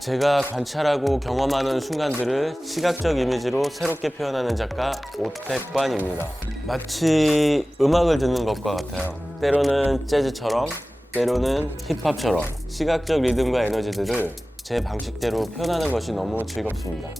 제가 관찰하고 경험하는 순간들을 시각적 이미지로 새롭게 표현하는 작가 오택관입니다. 마치 음악을 듣는 것과 같아요. 때로는 재즈처럼, 때로는 힙합처럼 시각적 리듬과 에너지들을 제 방식대로 표현하는 것이 너무 즐겁습니다.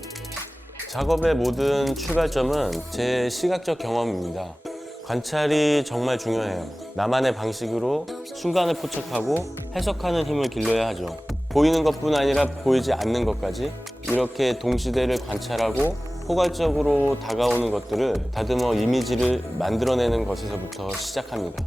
작업의 모든 출발점은 제 시각적 경험입니다. 관찰이 정말 중요해요. 나만의 방식으로 순간을 포착하고 해석하는 힘을 길러야 하죠. 보이는 것뿐 아니라 보이지 않는 것까지 이렇게 동시대를 관찰하고 포괄적으로 다가오는 것들을 다듬어 이미지를 만들어내는 것에서부터 시작합니다.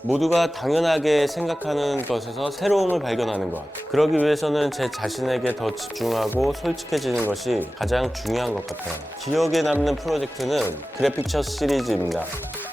모두가 당연하게 생각하는 것에서 새로움을 발견하는 것. 그러기 위해서는 제 자신에게 더 집중하고 솔직해지는 것이 가장 중요한 것 같아요. 기억에 남는 프로젝트는 그래픽처 시리즈입니다.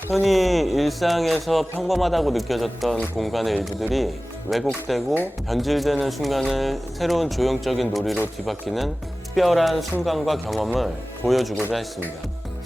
흔히 일상에서 평범하다고 느껴졌던 공간의 일부들이 왜곡되고 변질되는 순간을 새로운 조형적인 놀이로 뒤바뀌는 특별한 순간과 경험을 보여주고자 했습니다.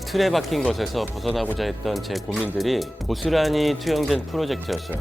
틀에 박힌 것에서 벗어나고자 했던 제 고민들이 고스란히 투영된 프로젝트였어요.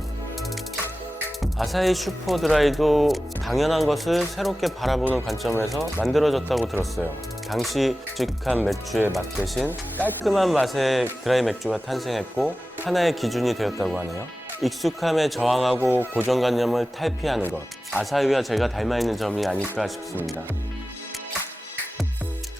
아사히 슈퍼드라이도 당연한 것을 새롭게 바라보는 관점에서 만들어졌다고 들었어요. 당시 묵직한 맥주의 맛 대신 깔끔한 맛의 드라이 맥주가 탄생했고 하나의 기준이 되었다고 하네요. 익숙함에 저항하고 고정관념을 탈피하는 것. 아사히와 제가 닮아 있는 점이 아닐까 싶습니다.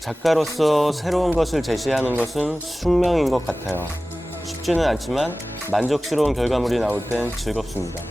작가로서 새로운 것을 제시하는 것은 숙명인 것 같아요. 쉽지는 않지만 만족스러운 결과물이 나올 땐 즐겁습니다.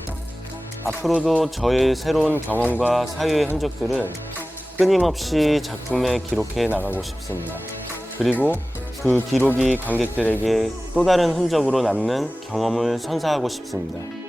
앞으로도 저의 새로운 경험과 사유의 흔적들을 끊임없이 작품에 기록해 나가고 싶습니다. 그리고 그 기록이 관객들에게 또 다른 흔적으로 남는 경험을 선사하고 싶습니다.